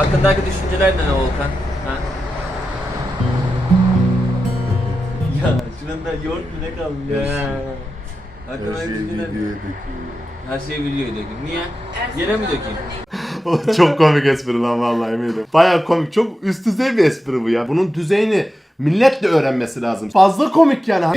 Hakkındaki düşünceler ne Volkan? Ha? ya şunun da yoğurt mu ne kaldı ya? Hakkındaki düşünceler Her şeyi videoya dökeyim. Niye? Yere mi dökeyim? çok komik espri lan vallahi eminim. Baya komik. Çok üst düzey bir espri bu ya. Bunun düzeyini millet de öğrenmesi lazım. Fazla komik yani.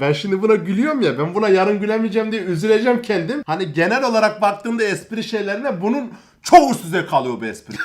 ben şimdi buna gülüyorum ya. Ben buna yarın gülemeyeceğim diye üzüleceğim kendim. Hani genel olarak baktığımda espri şeylerine bunun çok üst düzey kalıyor bu espri.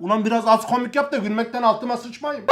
Ulan biraz az komik yap da gülmekten altıma sıçmayayım.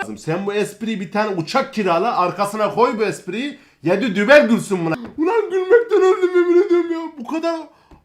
lazım. Sen bu espriyi bir tane uçak kirala arkasına koy bu espriyi. Yedi dübel gülsün buna. Ulan gülmekten öldüm yemin ediyorum ya. Bu kadar...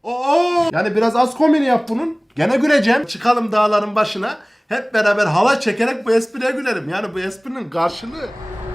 Aa! Yani biraz az komedi yap bunun. Gene güleceğim. Çıkalım dağların başına. Hep beraber hava çekerek bu espriye gülerim. Yani bu esprinin karşılığı.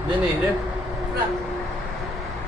Ne neydi? Fırat.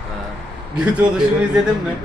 Ha. Göt oluşumu izledin mi?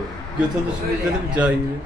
Göt oluşumu izledin mi Cahil'i?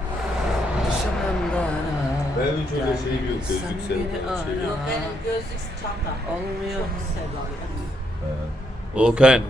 Ben hiç öyle şey yok. Gözlük sevmem. Şey Yok yok. benim gözlük çanta. Olmuyor. Çok seviyorum. Volkan.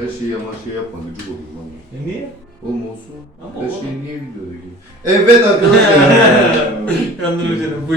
Her şeyi ama şey yapma. Gıcık olur bana. Niye? Oğlum olsun. Ama Her oğlum. şey niye videoda gibi? Evet arkadaşlar. Kandırım canım bu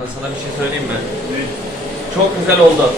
Ben sana bir şey söyleyeyim mi? Çok güzel oldu.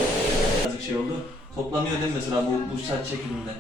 Mi mesela bu, bu saç çekiminde?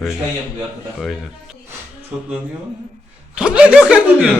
Üçgen yapılıyor arkada. Aynen. Toplanıyor. Toplanıyor kendini.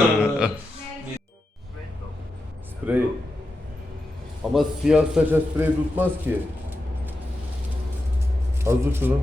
Sprey. Ama siyah saça sprey tutmaz ki. Az dur şunu.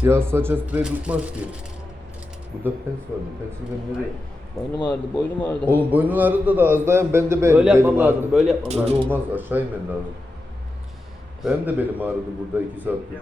Siyah saça sprey tutmaz ki. Burada pens vardı. Pensi ben nereye? Boynum ağrıdı, boynum ağrıdı. Oğlum boynun ağrıdı da az dayan ben de benim. Böyle yapmam lazım, böyle yapmam Öyle lazım. olmaz aşağı inmen lazım. Benim de belim ağrıdı burada iki saattir.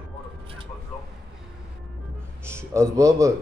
Şş, az bana bak.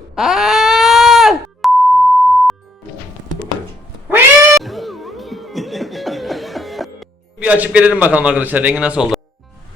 Bir açıp gelelim bakalım arkadaşlar rengi nasıl oldu?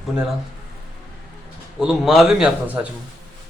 Bu ne lan? Oğlum mavi mi yaptın saçımı?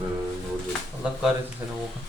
Ee. Allah kahretsin seni Volkan.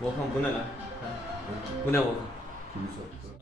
Volkan bu ne lan? Bu ne Volkan?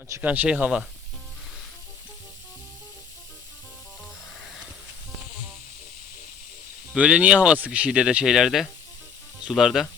Çıkan şey hava. Böyle niye hava sıkışıyor dede şeylerde? Sularda?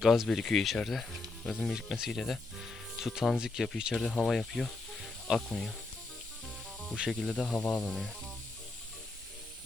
Gaz birikiyor içeride. Gazın birikmesiyle de su tanzik yapıyor. içeride hava yapıyor. Akmıyor. Bu şekilde de hava alınıyor.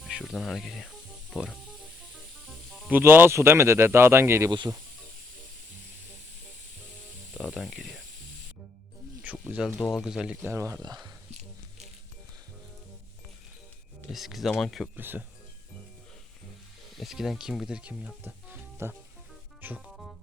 Şuradan geliyor. Boru. Bu doğal su değil mi dede? Dağdan geliyor bu su. Dağdan geliyor. Çok güzel doğal güzellikler var da. Eski zaman köprüsü. Eskiden kim bilir kim yaptı. Da çok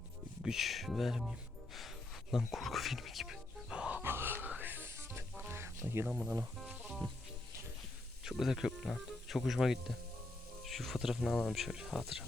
güç vermeyeyim. Lan korku filmi gibi. lan yılan mı lan o? Çok güzel köprü lan. Çok hoşuma gitti. Şu fotoğrafını alalım şöyle hatıra.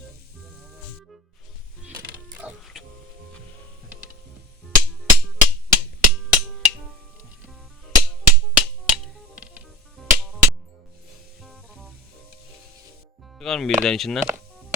Çıkar mı birden içinden?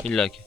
İlla ki.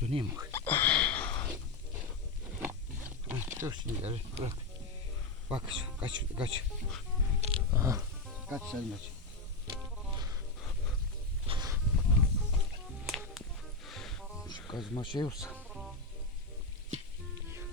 Döneyim mi? Dur şimdi gel, bırak. Bak kaç kaç. Kaç sen kaç. Şu kazma şey olsa.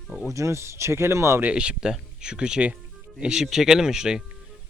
Ucunu çekelim mi abriye eşipte? Şu köşeyi. Eşip çekelim mi şurayı?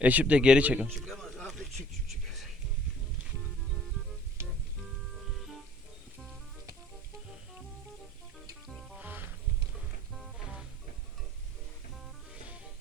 Eşip de geri çekelim. Abi çek çek çek.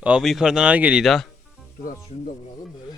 Abi yukarıdan ay geliyordu ha. Dur şunu da vuralım böyle.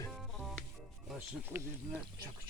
Başlıklı birbirine çakı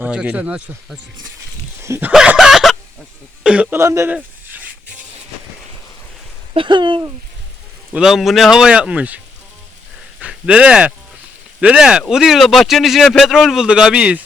Aa Aç aç sen aç aç. Ulan dede. Ulan bu ne hava yapmış. Dede. Dede o değil de bahçenin içine petrol bulduk abiyiz.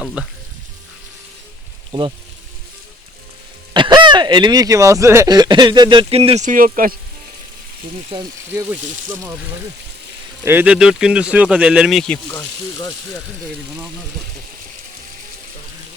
Allah. Ulan. Elimi yıkayım Azur. Evde dört gündür su yok kaç. Bunu sen şuraya koy. Islama ablaları. Evde dört gündür su yok hadi ellerimi yıkayayım. Karşı karşı yakın geleyim. Onu almaz bak.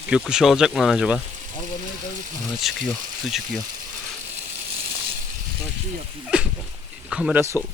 Gökkuşağı olacak mı lan acaba? Al bana kaybetme. Aa, çıkıyor su çıkıyor. Karşıyı yapayım. Kamera soldu.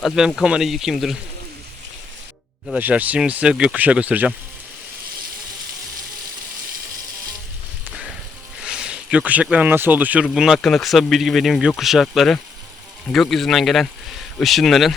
Hadi benim kamerayı yıkayayım durun. Arkadaşlar şimdi size gökkuşağı göstereceğim. Gökkuşakları nasıl oluşur? Bunun hakkında kısa bir bilgi vereyim. Gökkuşakları gökyüzünden gelen ışınların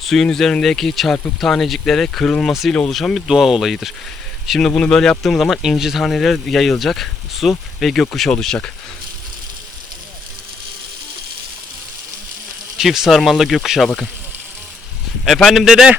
suyun üzerindeki çarpıp taneciklere kırılmasıyla oluşan bir doğa olayıdır. Şimdi bunu böyle yaptığım zaman inci taneler yayılacak su ve gökkuşağı oluşacak. Çift sarmalı gökkuşağı bakın. Efendim dede?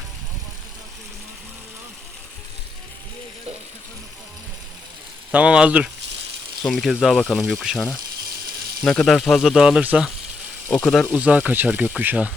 Tamam az dur. Son bir kez daha bakalım gökkuşağına. Ne kadar fazla dağılırsa o kadar uzağa kaçar gökkuşağı.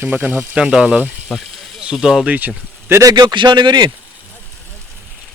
Şimdi bakın hafiften dağılalım. Bak su dağıldığı için. Dede gökkuşağını göreyim.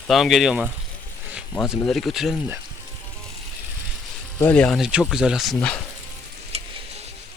Tamam geliyorum ha. Malzemeleri götürelim de. Böyle yani çok güzel aslında.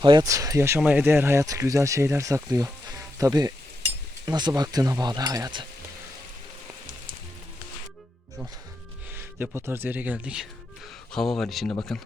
Hayat yaşamaya değer hayat güzel şeyler saklıyor. Tabi nasıl baktığına bağlı hayat. Şu an depo tarzı yere geldik. Hava var içinde bakın.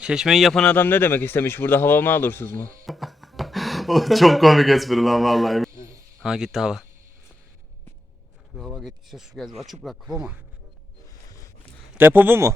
Çeşmeyi yapan adam ne demek istemiş burada hava mı alırsınız mu? Çok komik espri lan vallahi. Ha gitti hava. Şu hava gittiyse su geldi. Açık bırak. Kapama. Depo bu mu?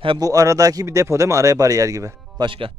He bu aradaki bir depo değil mi? Araya bariyer gibi. Başka.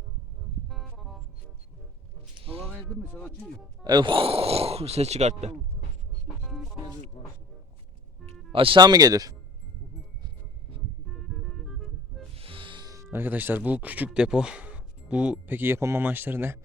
Hava verdin mi sen açınca? E, ses çıkarttı. Aşağı mı gelir? Arkadaşlar bu küçük depo. Bu peki yapım amaçları ne?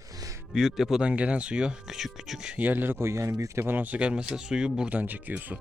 Büyük depodan gelen suyu küçük küçük yerlere koyuyor. Yani büyük depodan su gelmese suyu buradan çekiyor su.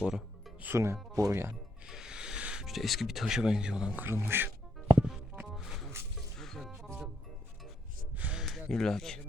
Boru. Su ne? Boru yani. İşte eski bir taşa benziyor lan kırılmış. İlla ki.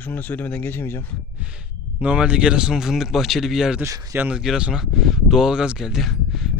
Şunu da söylemeden geçemeyeceğim. Normalde Giresun fındık bahçeli bir yerdir. Yalnız Giresun'a doğalgaz geldi.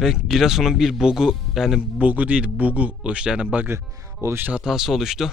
Ve Giresun'un bir bogu yani bogu değil bugu oluştu yani bug'ı oluştu hatası oluştu.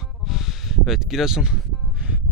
Evet Giresun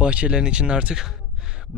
bahçelerin içinde artık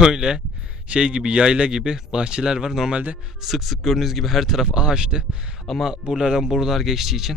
böyle şey gibi yayla gibi bahçeler var. Normalde sık sık gördüğünüz gibi her taraf ağaçtı. Ama buralardan borular geçtiği için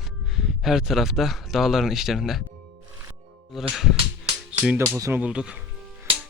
her tarafta dağların içlerinde olarak suyun deposunu bulduk.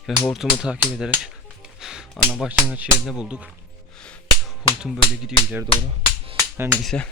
Ve hortumu takip ederek ana başlangıç yerini bulduk. Hortum böyle gidiyor ileri doğru. Her neyse.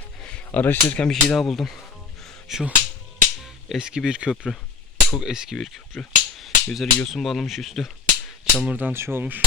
Araştırırken bir şey daha buldum. Şu eski bir köprü. Çok eski bir köprü. Üzeri yosun bağlamış üstü. Çamurdan şey olmuş.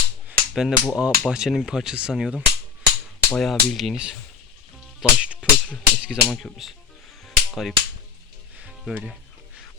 Ben de bu ağa- bahçenin bir parçası sanıyordum. Bayağı bildiğiniz. Taş köprü. Eski zaman köprüsü. Garip. Böyle.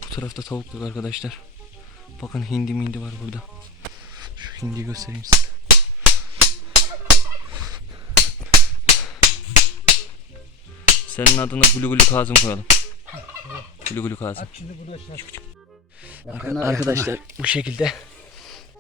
Bu tarafta tavuklar arkadaşlar. Bakın hindi mindi var burada. Şu hindiyi göstereyim size. Senin adına Gulu Gulu Kazım koyalım. Gulu Gulu Kazım. Şimdi bunu aşağı. Yakına, arkadaşlar bu şekilde.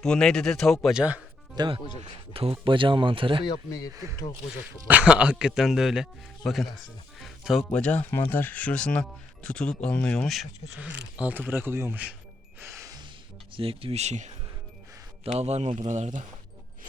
Bu neydi de tavuk bacağı. Değil mi? Ocak. Tavuk bacağı mantarı. Su yapmaya gittik. Tavuk ocak topladık. Hakikaten de öyle. Bakın tavuk bacağı mantar şurasından tutulup alınıyormuş. Altı bırakılıyormuş. Zevkli bir şey. Daha var mı buralarda?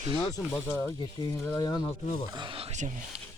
Şunu alsın baza. Geçtiğin yerler ayağın altına bak. Bakacağım ya.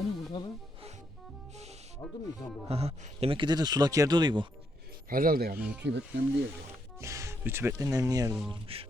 O ne burada lan? Aldın mı sen bunu? Aha. Demek ki de, de sulak yerde oluyor bu. Herhalde yani. Tübet nemli yerde. Rütübetle nemli yerde olurmuş.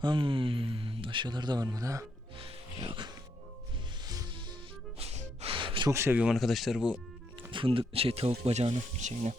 Hmm, aşağılarda var mı da? Yok. Çok seviyorum arkadaşlar bu fındık şey tavuk bacağını şeyini.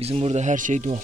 Bizim burada her şey doğal.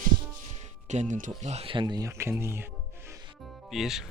Kendin topla, kendin yap, kendin ye. Bir.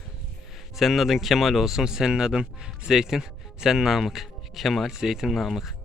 Senin adın Kemal olsun, senin adın Zeytin, sen Namık. Kemal, Zeytin, Namık.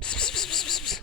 Pıs pıs pıs pıs pıs.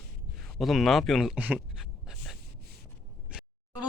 Oğlum ne yapıyorsunuz?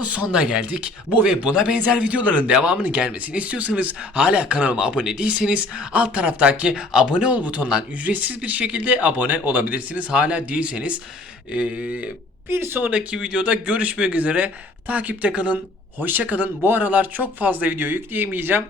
Videonun sonuna geldik. Bu ve buna benzer videoların devamını gelmesini istiyorsanız hala kanalıma abone değilseniz alt taraftaki abone ol butonundan ücretsiz bir şekilde abone olabilirsiniz. Hala değilseniz eee, Bir sonraki videoda görüşmek üzere. Takipte kalın. Hoşça kalın. Bu aralar çok fazla video yükleyemeyeceğim.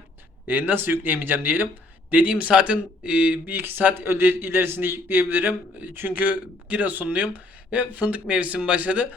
E, nasıl yükleyemeyeceğim diyelim. Dediğim saatin e, bir iki saat ilerisinde yükleyebilirim. Çünkü Giresunluyum ve fındık mevsimi başladı.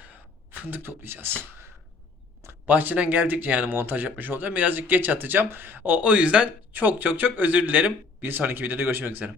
Fındık toplayacağız. Bahçeden geldikçe yani montaj yapmış olacağım. Birazcık geç atacağım. O, o yüzden çok çok çok özür dilerim. Bir sonraki videoda görüşmek üzere.